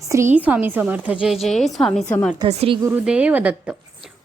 श्री स्वामी समर्थ. जय जय स्वामी समर्थ. श्री गुरुदेव दत्त.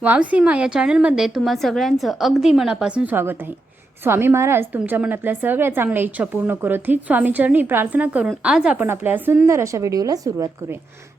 वावसीमा या चॅनलमध्ये तुम्हा सगळ्यांचं अगदी मनापासून स्वागत आहे. स्वामी महाराज तुमच्या मनातल्या सगळ्या चांगल्या इच्छा पूर्ण करत ही स्वामीचरणी प्रार्थना करून आज आपण आपल्या सुंदर अशा व्हिडिओला सुरुवात करूया.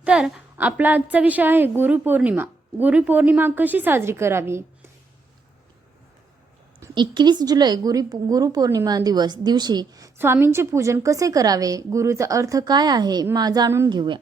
तर आपला आजचा विषय आहे गुरुपौर्णिमा गुरुपौर्णिमा कशी साजरी करावी? एकवीस जुलै गुरु गुरुपौर्णिमा दिवस दिवशी स्वामींचे पूजन कसे करावे? गुरुचा अर्थ काय आहे? मा जाणून घेऊया.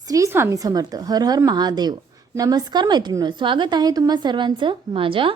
श्री स्वामी समर्थ हर हर महादेव. नमस्कार मैत्रिणी स्वागत आहे तुम्हा सर्वांचं माझ्या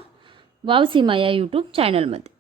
वावसीमा या यूट्यूब चॅनलमध्ये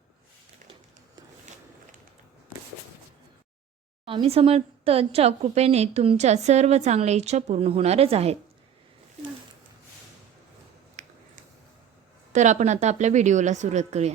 स्वामी समर्थच्या कृपेने तुमच्या सर्व चांगल्या इच्छा पूर्ण होणारच आहेत. तर आपण आता आपल्या व्हिडिओला सुरुवात करूया.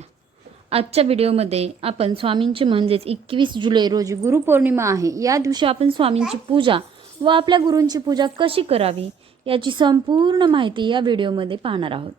आजच्या व्हिडिओमध्ये आपण स्वामींची म्हणजेच एकवीस जुलै रोजी गुरुपौर्णिमा आहे. या दिवशी आपण स्वामींची पूजा व आपल्या गुरूंची पूजा कशी करावी याची संपूर्ण माहिती या व्हिडिओमध्ये पाहणार आहोत.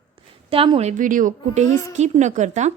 त्यामुळे व्हिडिओ कुठेही स्किप न करता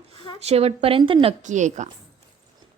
शेवटपर्यंत नक्की ऐका.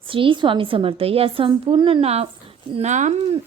श्री स्वामी समर्थ या संपूर्ण नाव नाम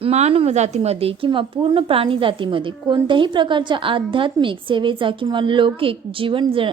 मानव जातीमध्ये किंवा पूर्ण प्राणी जातीमध्ये कोणत्याही प्रकारच्या आध्यात्मिक सेवेचा किंवा लौकिक जीवन ज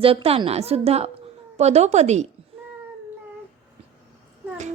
जगताना सुद्धा पदोपदी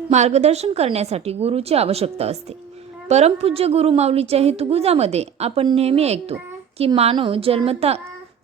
मार्गदर्शन करण्यासाठी गुरुची आवश्यकता असते. परमपूज्य गुरुमाऊलीच्या हेतुगुजामध्ये आपण नेहमी ऐकतो की मानव जन्मता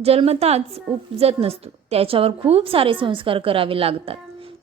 जन्मताच उपजत नसतो. त्याच्यावर खूप सारे संस्कार करावे लागतात.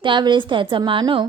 त्यावेळेस त्याचा मानव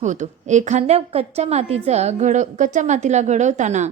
होतो. एखाद्या कच्च्या मातीचा घड कच्च्या मातीला घडवताना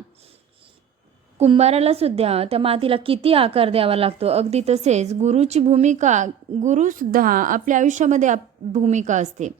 कुंभाराला सुद्धा त्या मातीला किती आकार द्यावा लागतो? अगदी तसेच गुरुची भूमिका गुरुसुद्धा आपल्या आयुष्यामध्ये आप भूमिका असते.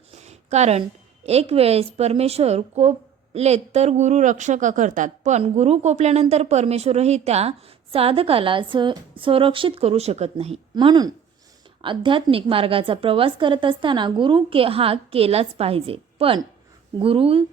कारण एक वेळेस परमेश्वर कोप लेत तर गुरु रक्षक करतात. पण गुरु कोपल्यानंतर परमेश्वरही त्या साधकाला स संरक्षित करू शकत नाही. म्हणून आध्यात्मिक मार्गाचा प्रवास करत असताना गुरु के हा केलाच पाहिजे. पण गुरु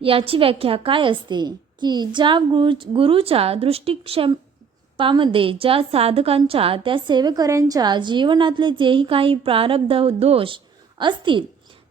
याची व्याख्या काय असते? की ज्या गुरु गुरुच्या दृष्टिक्षेपामध्ये ज्या साधकांच्या त्या सेवेकऱ्यांच्या जीवनातले जेही काही प्रारब्ध दोष असतील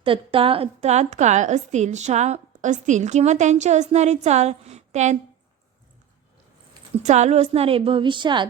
तत्ता तात्काळ असतील शा असतील किंवा त्यांचे असणारे चाल त्या चालू असणारे भविष्यात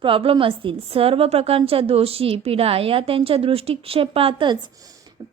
प्रॉब्लेम असतील. सर्व प्रकारच्या दोषी पिढा या त्यांच्या दृष्टिक्षेपातच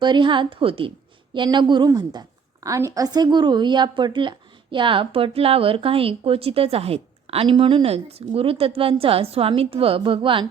परिहात होतील यांना गुरु म्हणतात. आणि असे गुरु या पटला या पटलावर काही क्वचितच आहेत. आणि म्हणूनच गुरुतत्वांचा स्वामित्व भगवान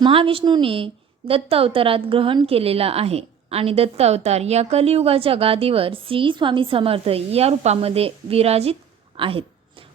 महाविष्णूने दत्त अवतारात ग्रहण केलेला आहे. आणि दत्त अवतार या कलियुगाच्या गादीवर श्री स्वामी समर्थ या रूपामध्ये विराजित आहेत.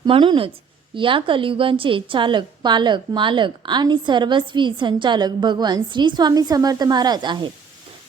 म्हणूनच या कलियुगांचे चालक पालक मालक आणि सर्वस्वी संचालक भगवान श्री स्वामी समर्थ महाराज आहेत.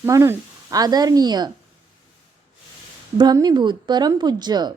म्हणून आदरणीय ब्रह्मीभूत परमपूज्य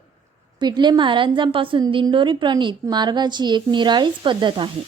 पिटले महाराजांपासून दिंडोरी प्रणित मार्गाची एक निराळीच पद्धत आहे.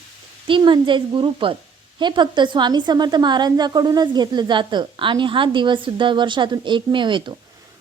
ती म्हणजेच गुरुपद. हे फक्त स्वामी समर्थ महाराजांकडूनच घेतलं जातं आणि हा दिवस सुद्धा वर्षातून एकमेव येतो.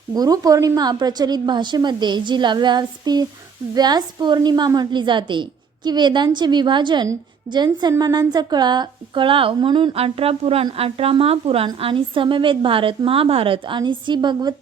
गुरुपौर्णिमा प्रचलित भाषेमध्ये जिला व्यासपी व्यास पौर्णिमा म्हटली जाते की वेदांचे विभाजन जनसन्मानांचा कळा कळाव म्हणून अठरा पुराण अठरा महापुराण आणि समवेद भारत महाभारत आणि श्री भगवत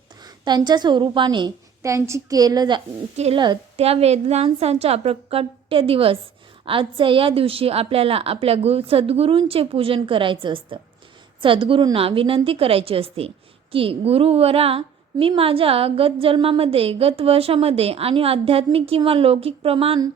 त्यांच्या स्वरूपाने त्यांची केलं जा केलं त्या वेदांसांचा प्रकट्य दिवस आजच्या या दिवशी आपल्याला आपल्या गु सद्गुरूंचे पूजन करायचं असतं. सद्गुरूंना विनंती करायची असते की गुरुवरा मी माझ्या गत जन्मामध्ये गत वर्षामध्ये आणि आध्यात्मिक किंवा लौकिक प्रमाण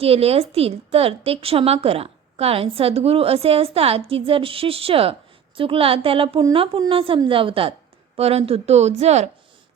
केले असतील तर ते क्षमा करा. कारण सद्गुरू असे असतात की जर शिष्य चुकला त्याला पुन्हा पुन्हा समजावतात. परंतु तो जर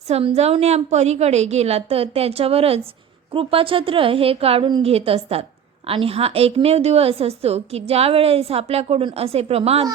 समजावण्यापरीकडे गेला तर त्याच्यावरच कृपाछत्र हे काढून घेत असतात. आणि हा एकमेव दिवस असतो की ज्या वेळेस आपल्याकडून असे प्रमाद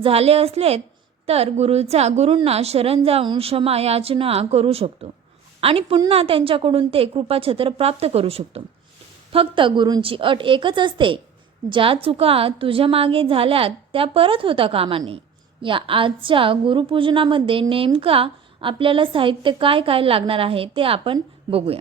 झाले असले तर गुरुचा गुरूंना शरण जाऊन क्षमा याचना करू शकतो. आणि पुन्हा त्यांच्याकडून ते कृपाछत्र प्राप्त करू शकतो. फक्त गुरूंची अट एकच असते. ज्या चुका तुझ्या मागे झाल्यात त्या परत होता कामाने. या आजच्या गुरुपूजनामध्ये नेमका आपल्याला साहित्य काय काय लागणार आहे ते आपण बघूया.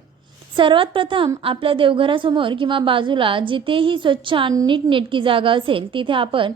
सर्वात प्रथम आपल्या देवघरासमोर किंवा बाजूला जिथेही स्वच्छ आणि नीटनेटकी जागा असेल तिथे आपण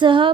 सह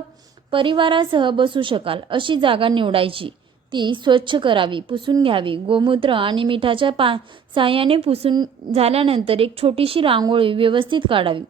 परिवारासह बसू शकाल अशी जागा निवडायची. ती स्वच्छ करावी पुसून घ्यावी. गोमूत्र आणि मिठाच्या पा साह्याने पुसून झाल्यानंतर एक छोटीशी रांगोळी व्यवस्थित काढावी.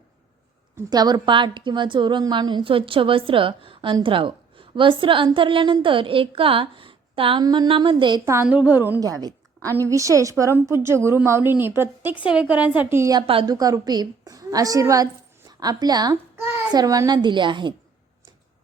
त्यावर पाट किंवा चोरंग मांडून स्वच्छ वस्त्र अंथरावं. वस्त्र अंथरल्यानंतर एका तामनामध्ये तांदूळ भरून घ्यावेत. आणि विशेष परमपूज्य गुरु माऊलींनी प्रत्येक सेवेकरांसाठी या पादुकारूपी आशीर्वाद आपल्या सर्वांना दिले आहेत.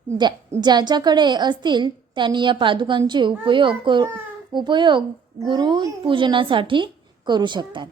ज्या ज्याच्याकडे असतील त्यांनी या पादुकांचे उपयोग करू उपयोग गुरुपूजनासाठी करू शकतात.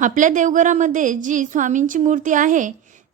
आपल्या देवघरामध्ये जी स्वामींची मूर्ती आहे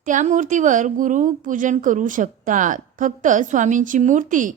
त्या मूर्तीवर गुरुपूजन करू शकतात. फक्त स्वामींची मूर्ती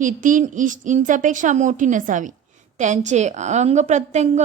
ही तीन इश इंचापेक्षा मोठी नसावी. त्यांचे अंग प्रत्यंग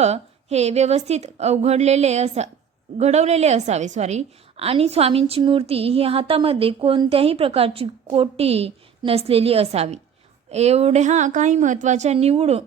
हे व्यवस्थित अवघडलेले असा घडवलेले असावे सॉरी आणि स्वामींची मूर्ती ही हातामध्ये कोणत्याही प्रकारची कोटी नसलेली असावी. एवढ्या काही महत्त्वाच्या निवडू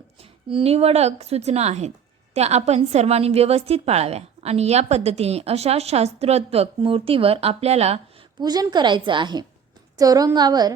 निवडक सूचना आहेत. त्या आपण सर्वांनी व्यवस्थित पाळाव्या. आणि या पद्धतीने अशा शास्त्रोत्वक मूर्तीवर आपल्याला पूजन करायचं आहे. चौरंगावर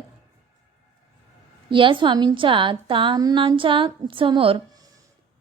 या स्वामींच्या तामणांच्या समोर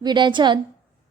विड्याच्या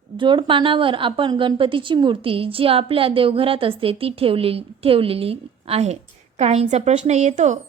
जोडपानावर आपण गणपतीची मूर्ती जी आपल्या देवघरात असते ती ठेवली ठेवलेली आहे. काहींचा प्रश्न येतो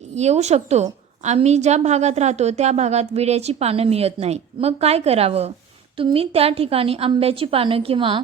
येऊ शकतो आम्ही ज्या भागात राहतो त्या भागात विड्याची पानं मिळत नाही मग काय करावं? तुम्ही त्या ठिकाणी आंब्याची पानं किंवा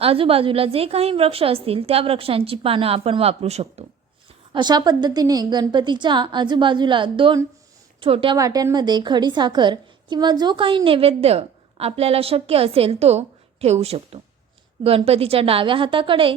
आजूबाजूला जे काही वृक्ष असतील त्या वृक्षांची पानं आपण वापरू शकतो. अशा पद्धतीने गणपतीच्या आजूबाजूला दोन छोट्या वाट्यांमध्ये खडी साखर किंवा जो काही नैवेद्य आपल्याला शक्य असेल तो ठेवू शकतो. गणपतीच्या डाव्या हाताकडे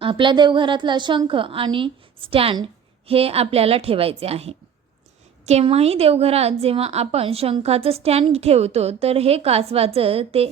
आपल्या देवघरातला शंख आणि स्टँड हे आपल्याला ठेवायचे आहे. केव्हाही देवघरात जेव्हा आपण शंखाचं स्टँड ठेवतो तर हे कासवाचं ते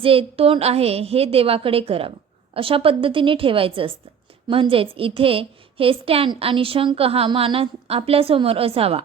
जे तोंड आहे हे देवाकडे करावं. अशा पद्धतीने ठेवायचं असतं. म्हणजेच इथे हे स्टँड आणि शंख हा माना आपल्यासमोर असावा.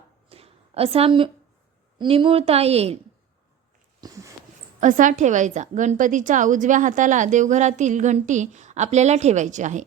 असा मि- निमुळता येईल. असा ठेवायचा. गणपतीच्या उजव्या हाताला देवघरातील घंटी आपल्याला ठेवायची आहे.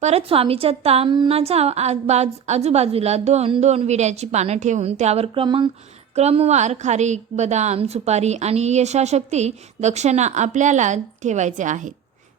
परत स्वामीच्या तामणाच्या आ- बाज आजूबाजूला दोन दोन विड्याची पानं ठेवून त्यावर क्रमांक क्रमवार खारीक बदाम सुपारी आणि यशाशक्ती दक्षिणा आपल्याला ठेवायचे आहेत.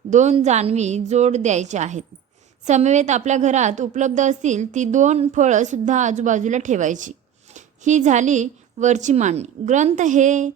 दोन जानवी जोड द्यायचे आहेत. समवेत आपल्या घरात उपलब्ध असतील ती दोन फळं सुद्धा आजूबाजूला ठेवायची. ही झाली वरची मांडणी. ग्रंथ हे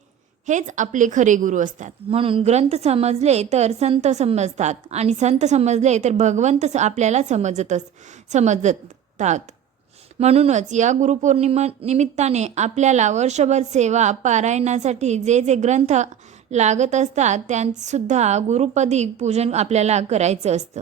हेच आपले खरे गुरु असतात. म्हणून ग्रंथ समजले तर संत समजतात आणि संत समजले तर भगवंत आपल्याला समजतच समजतात. म्हणूनच या गुरुपौर्णिमा निमित्ताने आपल्याला वर्षभर सेवा पारायणासाठी जे जे ग्रंथ लागत असतात त्यांसुद्धा गुरुपदी पूजन आपल्याला करायचं असतं.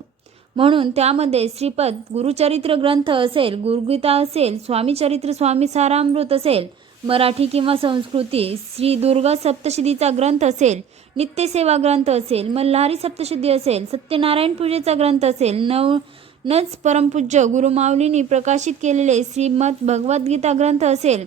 म्हणून त्यामध्ये श्रीपद गुरुचरित्र ग्रंथ असेल गुरुगीता असेल स्वामीचरित्र स्वामी सारामृत असेल मराठी किंवा संस्कृती श्री दुर्गा सप्तशतीचा ग्रंथ असेल नित्यसेवा ग्रंथ असेल मल्हारी सप्तशती असेल सत्यनारायण पूजेचा ग्रंथ असेल नव नच परमपूज्य गुरुमाऊलींनी प्रकाशित केलेले श्रीमद भगवद्गीता ग्रंथ असेल.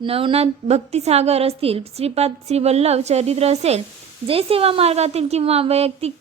नवनाथ भक्तिसागर असतील श्रीपाद श्रीवल्लभ चरित्र असेल जे सेवा मार्गातील किंवा वैयक्तिक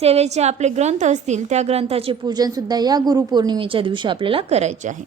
सेवेचे आपले ग्रंथ असतील त्या ग्रंथाचे पूजनसुद्धा या गुरुपौर्णिमेच्या दिवशी आपल्याला करायचे आहे.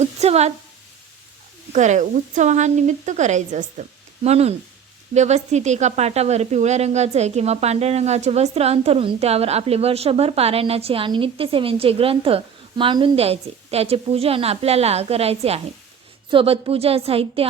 उत्सवात कराय उत्सवानिमित्त करायचं असतं. म्हणून व्यवस्थित एका पाटावर पिवळ्या रंगाचं किंवा पांढऱ्या रंगाचे वस्त्र अंथरून त्यावर आपले वर्षभर पारायणाचे आणि नित्यसेवेंचे ग्रंथ मांडून द्यायचे. त्याचे पूजन आपल्याला करायचे आहे. सोबत पूजा साहित्य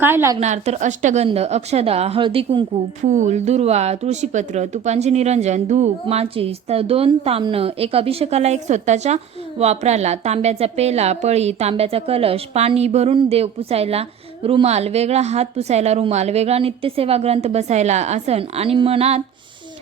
काय लागणार तर अष्टगंध अक्षदा हळदी कुंकू फूल दुर्वा तुळशीपत्र तुपांचे निरंजन धूप माचीस तर दोन तांबणं एक अभिषेकाला एक स्वतःच्या वापराला तांब्याचा पेला पळी तांब्याचा कलश पाणी भरून देव पुसायला रुमाल वेगळा हात पुसायला रुमाल वेगळा नित्यसेवा ग्रंथ बसायला आसन आणि मनात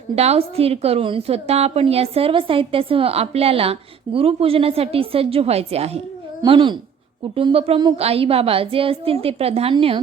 डाव स्थिर करून स्वतः आपण या सर्व साहित्यासह आपल्याला गुरुपूजनासाठी सज्ज व्हायचे आहे. म्हणून कुटुंब प्रमुख आई बाबा जे असतील ते प्राधान्य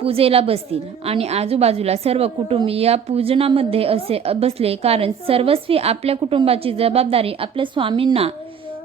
पूजेला बसतील. आणि आजूबाजूला सर्व कुटुंबीय या पूजनामध्ये असे बसले कारण सर्वस्वी आपल्या कुटुंबाची जबाबदारी आपल्या स्वामींना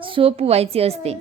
सोपवायची असते.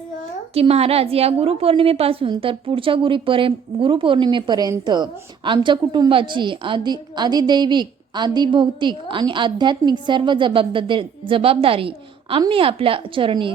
की महाराज या गुरुपौर्णिमेपासून तर पुढच्या गुरुपरे गुरुपौर्णिमेपर्यंत आमच्या कुटुंबाची आदि आदिदैविक आदिभौतिक आणि आध्यात्मिक सर्व जबाबदारी जबाबदारी आम्ही आपल्या चरणी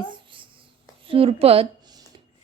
सुरपत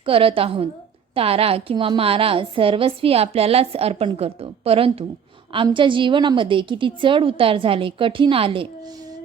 करत आहोत. तारा किंवा मारा सर्वस्वी आपल्यालाच अर्पण करतो. परंतु आमच्या जीवनामध्ये किती चढ उतार झाले कठीण आले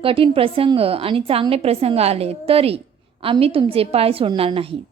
कठीण प्रसंग आणि चांगले प्रसंग आले तरी आम्ही तुमचे पाय सोडणार नाही.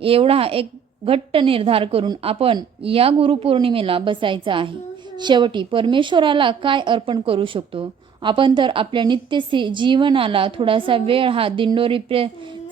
एवढा एक घट्ट निर्धार करून आपण या गुरुपौर्णिमेला बसायचं आहे. शेवटी परमेश्वराला काय अर्पण करू शकतो? आपण तर आपल्या नित्य सी जीवनाला थोडासा वेळ हा दिंडोरी प्रे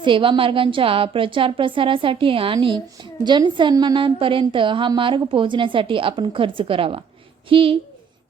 सेवा मार्गांच्या प्रचार प्रसारासाठी आणि जनसन्मानापर्यंत हा मार्ग पोहोचण्यासाठी आपण खर्च करावा. ही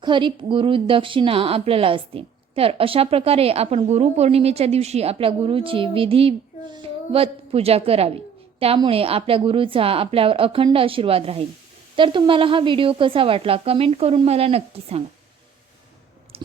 खरी गुरुदक्षिणा आपल्याला असते. तर अशा प्रकारे आपण गुरुपौर्णिमेच्या दिवशी आपल्या गुरुची विधिवत पूजा करावी. त्यामुळे आपल्या गुरुचा आपल्यावर अखंड आशीर्वाद राहील. तर तुम्हाला हा व्हिडिओ कसा वाटला कमेंट करून मला नक्की सांगा.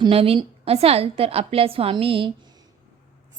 नवीन असाल तर आपल्या स्वामी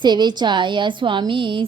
सेवेच्या या स्वामी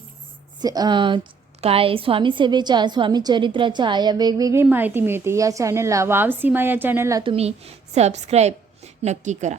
से- काय? स्वामी सेवेच्या स्वामी चरित्राच्या या वेगवेगळी माहिती मिळते. या चॅनलला वाव सीमा या चॅनलला तुम्ही सबस्क्राईब नक्की करा.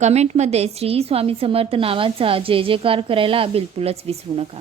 कमेंटमध्ये श्री स्वामी समर्थ नावाचा जय जयकार करायला बिलकुलच विसरू नका.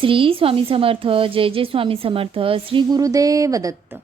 श्री स्वामी समर्थ जय जय स्वामी समर्थ श्री गुरुदेव दत्त.